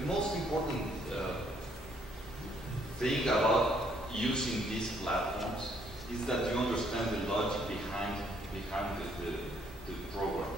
the most important uh, thing about using these platforms is that you understand the logic behind behind the, the, the program.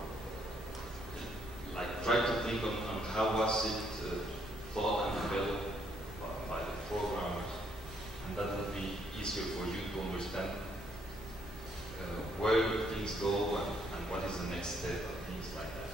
Like try to think on, on how was it uh, thought and developed by, by the programmers, and that will be easier for you to understand uh, where things go and, and what is the next step and things like that.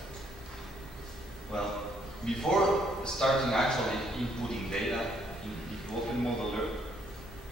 Well, before starting actually inputting data in the openModeller,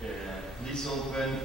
uh, please open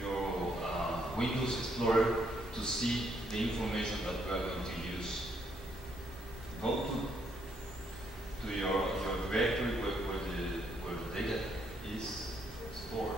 your uh, Windows Explorer to see the information that we are going to use. Go to, to your, your directory where, where, the, where the data is stored.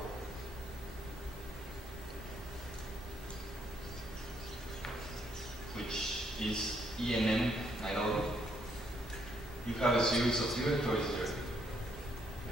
Which is ENM Nairobi. You have a series of directories there.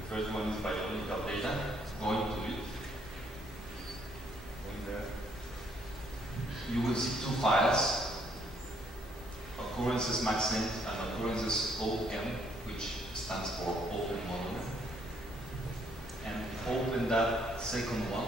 The first one is biological data. It's Going to it. Going there. Uh, you will see two files. Occurrences maxent and occurrences OM, which stands for Open Modeler. And open that second one.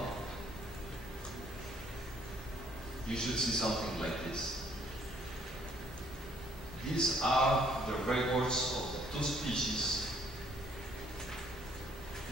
You should see something like this. These are the records of two species,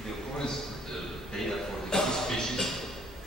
the occurrence uh, data for the species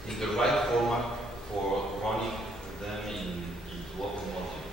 in the right format for running them in, into OpenModel.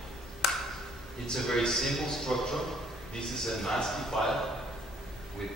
It's a very simple structure. This is an ASCII file with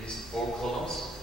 these four columns.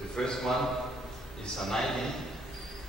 The first one is an ID,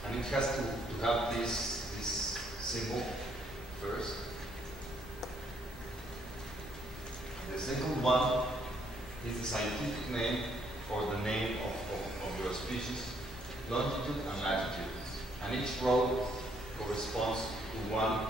and it has to, to have this, this symbol first. The second one scientific name or the name of, of, of, your species, longitude and latitude. And each row corresponds to one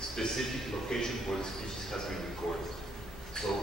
specific location where the species has been recorded. So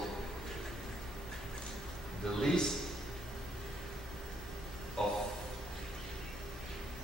the list of,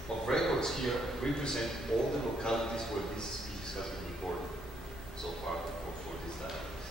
of records here represent all the localities where this species has been recorded so far for, for this database.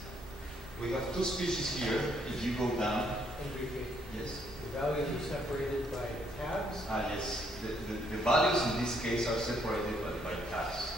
We have two species here. If you go down. Enrique, Yes. the values are separated by tabs. Ah, yes. The, the, the values in this case are separated by, by tabs.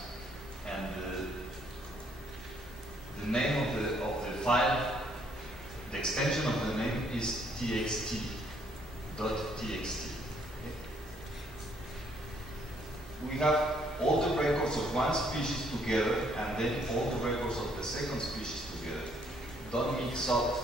And the, the name of the, of the file, the extension of the name is txt, dot txt. We have all the records of one species together and then all the records of the second species together. Don't mix up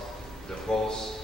the rows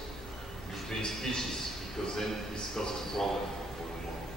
between species because then this causes a problem for the model.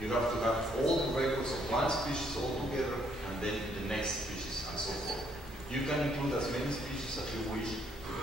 You have to have all the records of one species all together and then the next species and so forth. You include as many species as you wish,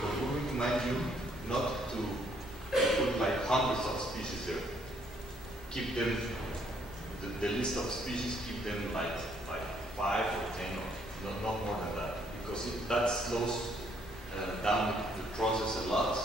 but we recommend you not to put like hundreds of species there. Keep them, the, the list of species, keep them like, like five or ten or not, not more than that because it, that slows uh, down the process a lot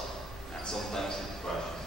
and sometimes it crashes.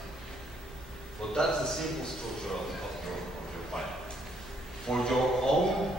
But that's the simple structure of, of, your, of your file. For your own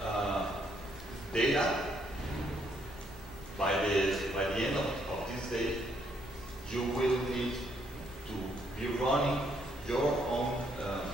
uh, data, by the, by the end of, of this day, you will need to be running your own uh,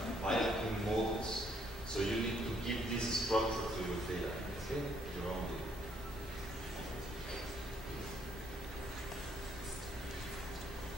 models. So you need to give this structure to your data, okay? Your own data.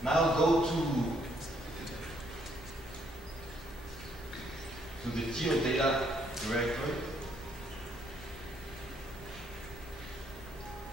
Now go to to the geodata directory.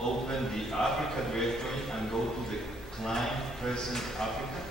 Open the Africa directory and go to the climate present Africa.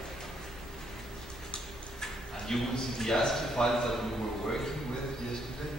And you will see the ASCII files that we were working with yesterday.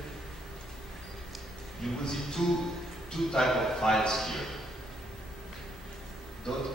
You will see two two type of files here. Dot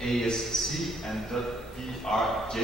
ASC and .prj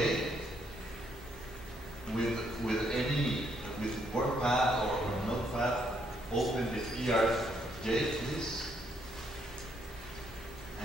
with with any with WordPad or Notepad, open the PRJ please.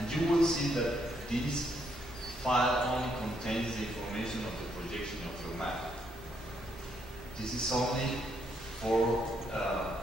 And you will see that this file only contains the information of the projection of your map. This is only for uh,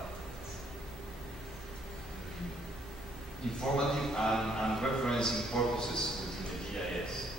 informative and, and referencing purposes within the GIS.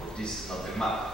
But this is not the map.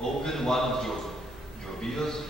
Open one of your, your videos,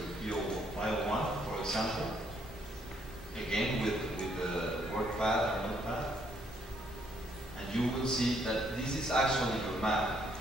see that this is actually your map.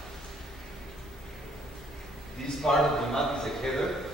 This part of the map is a header,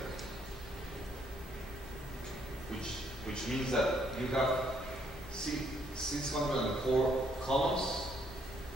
which, which means that you have six, 604 columns,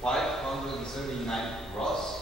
579 rows.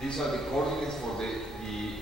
These are the coordinates for the, the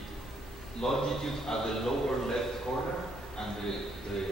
longitude at the lower left corner and the, the,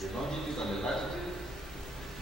the longitude and the latitude,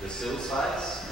the cell size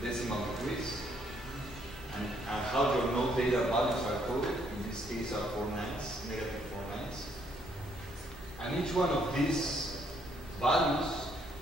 decimal degrees, and, and how your no data values are coded. In this case are four nines, negative four nines. And each one of these values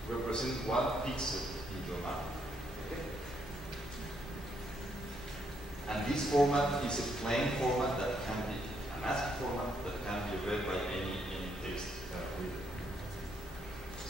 represent one pixel in your map. Okay? And this format is a plain format that can be an ASCII format that can be read by any, any text uh, reader.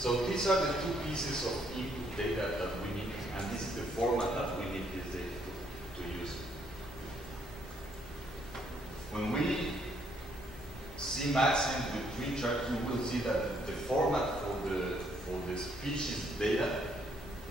So these are the two pieces of input data that we need, and this is the format that we need this data to, to use. When we see Maxent with Richard, you will see that the format for the for the species data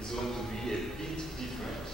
is going to be a bit different,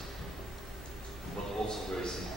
but also very similar.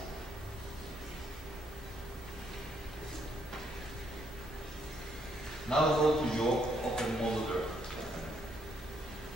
Now go to your openModeller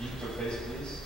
interface, please.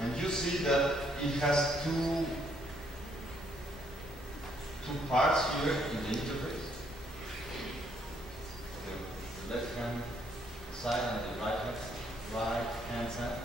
And you see that it has two, two parts here in the interface. The left hand side and the right hand, right hand side.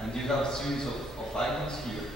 And you have a series of, of icons here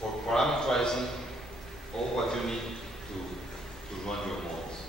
for parameterizing all what you need to, to run your models.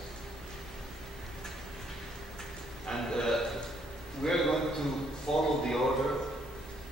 And uh, we are going to follow the order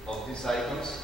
of these icons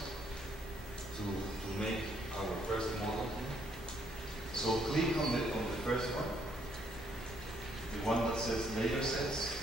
to, to make our first model here. So click on the, on the first one, the one that says layer sets.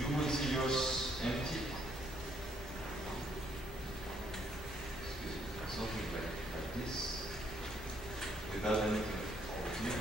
You will see yours empty. Excuse me, something like, like this, without anything over here.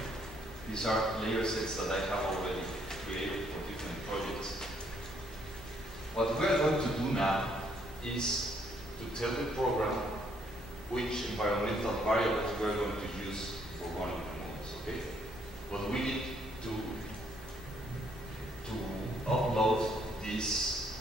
These are layer sets that I have already created for different projects. What we're going to do now is to tell the program which environmental variables we're going to use for running the models, okay? But we need to, to upload these,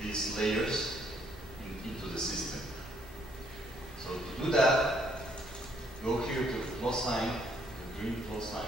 these layers in, into the system. So to do that, go here to plus sign, the green plus sign,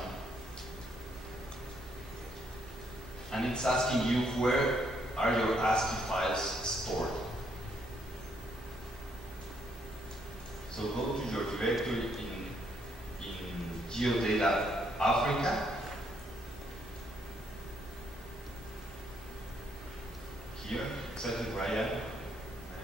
and it's asking you where are your ASCII files stored. So go to your directory in, in GeoData Africa. Here, exactly where I am.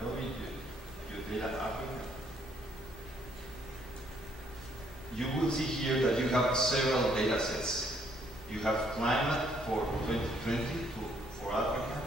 Nairobi, GeoData Africa. You will see here that you have several data sets. You have climate for 2020 for, Africa,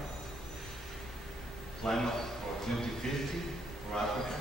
climate for 2050 for Africa,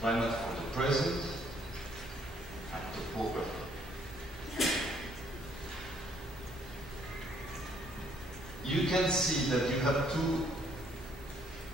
climate for the present, and topography. You can see that you have two,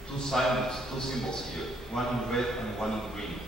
two symbols, two symbols here, one in red and one in green.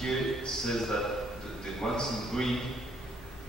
Here says that the, the ones in green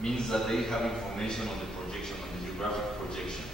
means that they have information on the projection, on the geographic projection,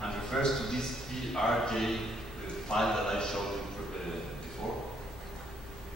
and refers to this PRJ file that I showed you uh, before.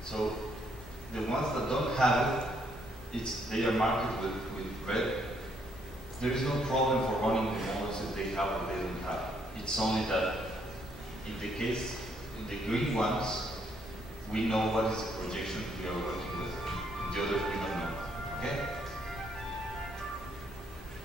So the ones that don't have it, it's, they are marked with, with red. There is no problem for running the models if they have or they don't have. It's only that in the case, in the green ones, we know what is the projection we are working with. The others, we don't know. Okay?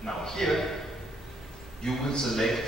Now here, you will select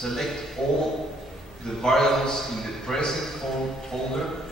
select all the variables in the present fol- folder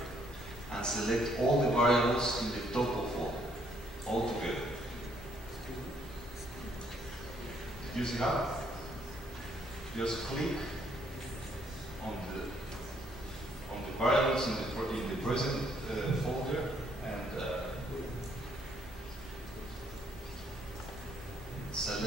and select all the variables in the total folder, all together. Did you see how? Just click on the on the variables in the pro- in the present uh, folder and uh,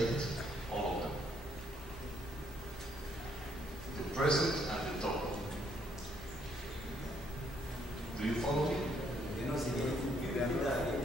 select all of them. The present and the total. Do you follow me? que no significa realidad.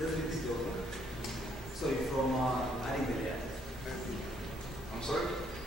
Doesn't it go? Sorry, from uh, adding the layer. I'm sorry?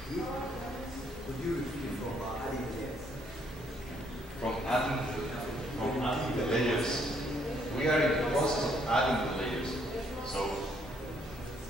Could you repeat from uh, adding the layer? From the, from adding the layers. We are in the process of adding the layers. So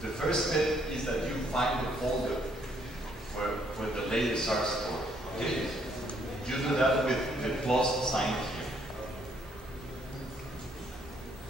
the first step is that you find the folder where, where the layers are stored. Okay? You do that with the plus sign here.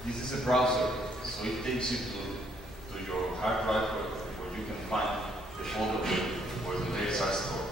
This is a browser, so it takes you to, to your hard drive where, where you can find the folder where, where the layers are stored.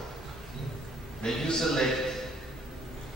Then you select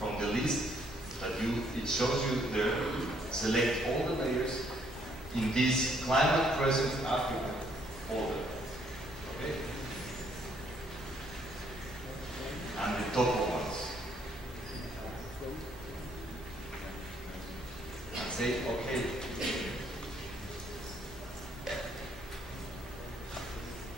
from the list that you it shows you there, select all the layers in this climate present Africa folder. Okay? And the total ones. And say, okay.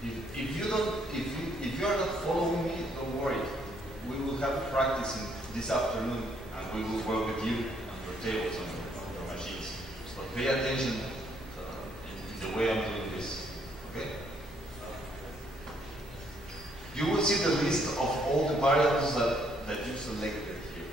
If, if you don't, if you, if you are not following me, don't worry. We will have practice in this afternoon, and we will work with you on your tables on your, on your machines. But pay attention uh, in, in the way I'm doing this. Okay? You will see the list of all the variables that, that you selected here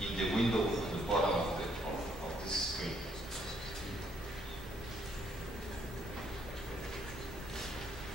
in the window on the bottom of, the, of, of this screen.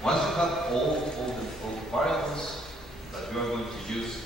Once you have all, all, the, all the variables that you are going to use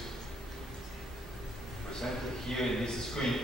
presented here in this screen,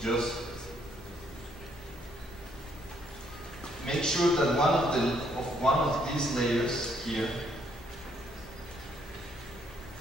just make sure that one of the of one of these layers here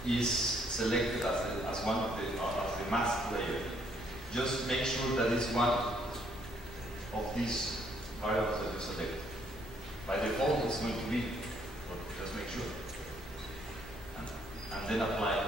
is selected as, the, as one of the uh, as the mask layer. Just make sure that it's one of these variables that you select. By default, it's going to be, but just make sure. And, and then apply.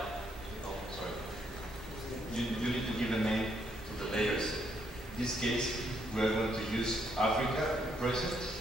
Oh, sorry. You, you need to give a name to the layers. In this case, we are going to use Africa, present.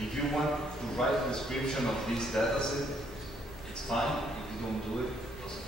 If you want to write a description of this dataset, it's fine. If you don't do it, it doesn't,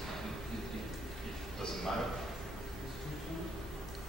it, it, it doesn't matter.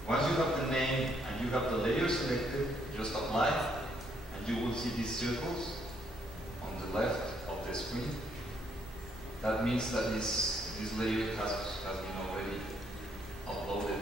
Once you have the name and you have the layer selected, just apply, and you will see these circles on the left of the screen. That means that this, this layer has, has been already uploaded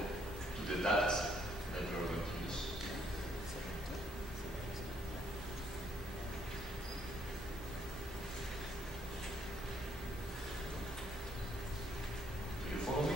to the data set that you are going to use. Do you follow me?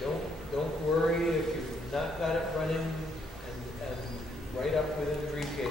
Don't, don't worry if you've not got it running and, and right up within Enrique.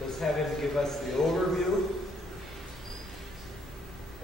Let's have him give us the overview.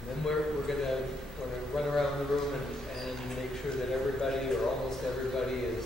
And then we're, we're gonna, gonna run around the room and, and make sure that everybody, or almost everybody, is,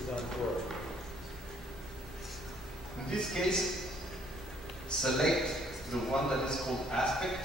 is on board. In this case, select the one that is called aspect,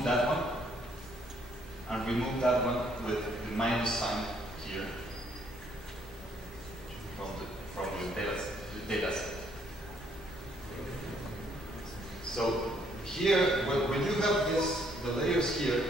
only that one, and remove that one with the minus sign here from the from the data set, the data set. So here, when, when you have this the layers here,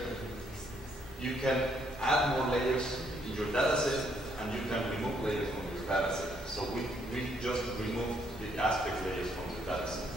you can add more layers in your data set and you can remove layers from your data set. So we, we just remove the aspect layers from the data set.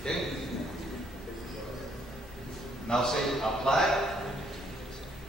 Okay? Now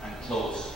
and close.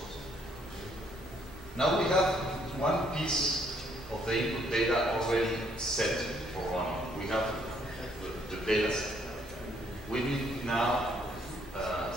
Now we have one piece of the input data already set for running. We have the, the data set. we need now uh,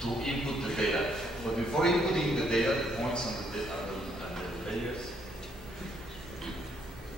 to input the data. But before inputting the data, the points on the, da- on the, on the layers,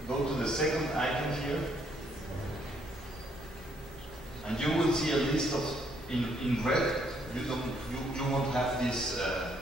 go to the second icon here, and you will see a list of, in, in red, you don't, you, you won't have these uh,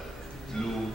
blue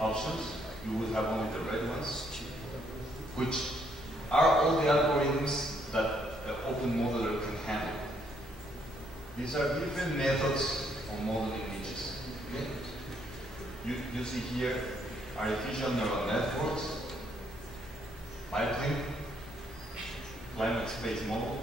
options, you will have only the red ones, which are all the algorithms that uh, openModeller can handle. These are different methods of modeling images. Okay? You, you see here artificial neural networks, bioclim, climate space model,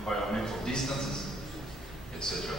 environmental distances, etc.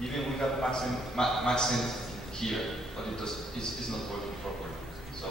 Even we have Maxent, Ma- here, but it does, it's, it's not working properly. So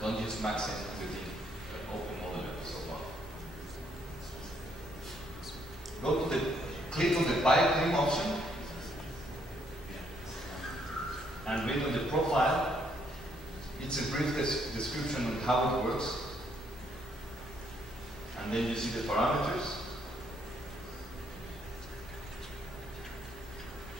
don't use Maxent within uh, openModeller so far. Go to the, click on the bioclim option, and read on the profile. It's a brief des- description on how it works. And then you see the parameters.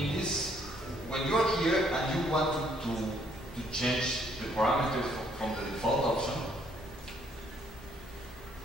In this, when you're here and you want to, to, to change the parameters fro- from the default option,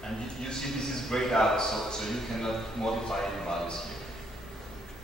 and you, you see this is grayed out, so, so you cannot modify the values here.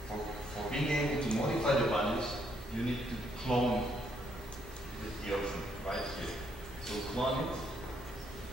For, for being able to modify the values, you need to clone the, the option right here. So clone it,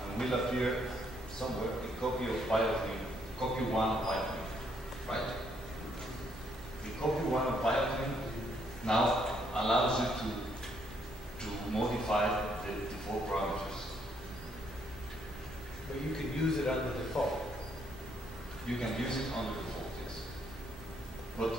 and will appear somewhere a copy of bioclim, copy one of bioclim, right? The copy one of bioclim now allows you to, to modify the default parameters. But you can use it on the default. You can use it on the default, yes. But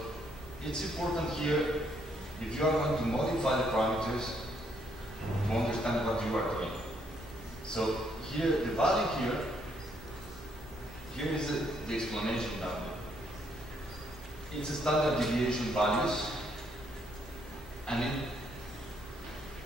it's important here, if you are going to modify the parameters, to understand what you are doing. So here, the value here, here is the, the explanation down there. It's a standard deviation values, and it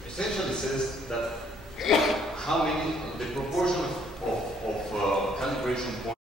essentially says that how many, the proportion of, of, of uh, calibration points